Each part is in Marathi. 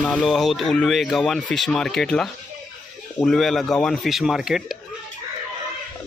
आपण आलो आहोत उल्वे गव्हाण फिश मार्केटला. उल्व्याला गव्हाण फिश मार्केट.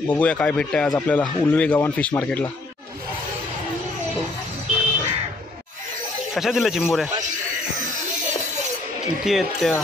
बघूया काय भेटतंय आज आपल्याला उल्वे गव्हाण फिश मार्केटला. कशा दिल्या चिंबोऱ्या? किती आहेत त्या?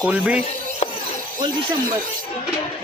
कोलबी? कोलबी शंभर.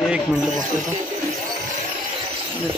एक मिनटं बघतो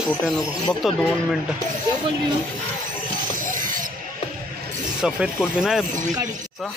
छोट्या नको. बघतो दोन मिनटं. सफेद कोलबी नाही. हा.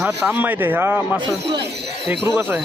हा ताम माहिती आहे हा मासा सुरू आहे. एक रू कसं आहे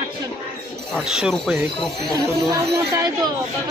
आठशे रुपये. आठशे रुपये एक रू बघतो दोन.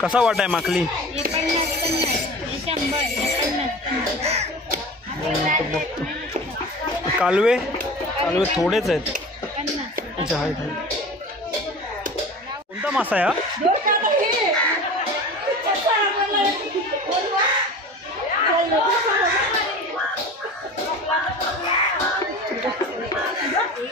कसा वाटाय माकली बघतो कालवे कालवे थोडेच आहेत अच्छा आहेत कोणता मासा आहे हा?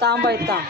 तांबा आहे तांब.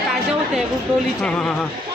ताज्या होते डोलीच्या हां हां हां.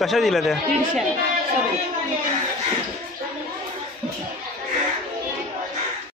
कशा दिल्या त्या?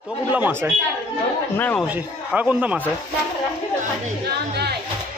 तो कुठला मासा आहे? नाही मावशी हा कोणता मासा आहे?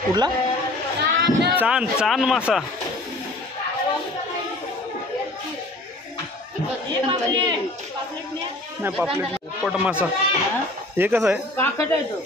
कुठला? चांद चांद मासा. नाही पापलेट पोपट मासा. हे कसं आहे? काकट आहे तो.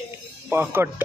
पाकट.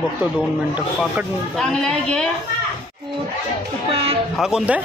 बघतो दोन मिनटं। पाकट चांगला आहे घे कूट तुपा हा कोणता आहे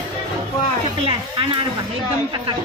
चकला आणि आरबा एकदम टकाट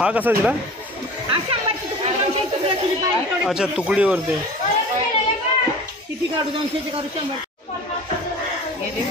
हा कसा दिला हा शंभरची तुकडे दोनशे तुकडे तुझी पाहिजे तेवढे. अच्छा तुकडीवर ते किती काढू दोनशेचे काढू शंभर घे रे.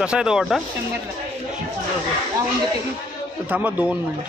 कसा आहे तो वाटा शंभरला राहून देते की तर थांबा दोन मिनटं।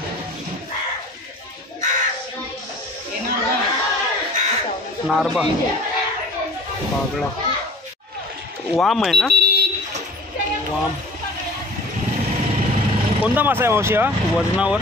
नारबा. वाम आहे ना? वाम. कोणता मासा आहे मावशी हा? वजनावर?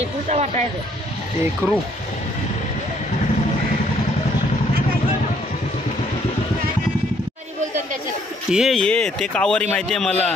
एकूचा वाटा आहे. एकरू. ये ये ते कावारी माहिती आहे मला.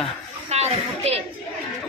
मोठे.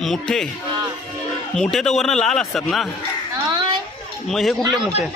मुठे. मुठे तर वरनं लाल असतात ना? मग हे कुठले मुठे?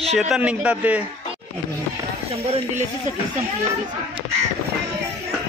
शेतात निघतात ते. शंभर दिले ती सगळी संपली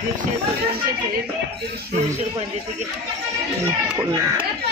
दीडशे दोनशे दीडशे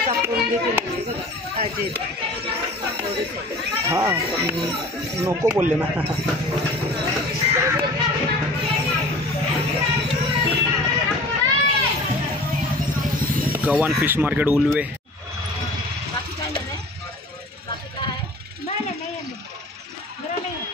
सापडून बघा. हां पण नको बोलले ना. गव्हाण फिश मार्केट उलवे बाकी काय नाही ना? बाकी काय आहे? नाही नाही नाही आहे. बरं नाही आहे.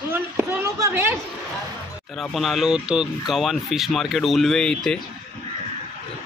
सोन- सोनू का भेज तर आपण आलो होतो गव्हाण फिश मार्केट उलवे इथे.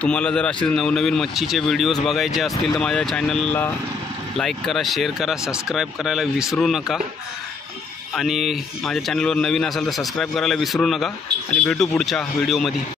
तुम्हाला जर असे नवनवीन मच्छीचे व्हिडिओज बघायचे असतील तर माझ्या चॅनलला लाईक करा शेअर करा सबस्क्राईब करायला विसरू नका. आणि माझ्या चॅनलवर नवीन असाल तर सबस्क्राईब करायला विसरू नका. आणि भेटू पुढच्या व्हिडिओमध्ये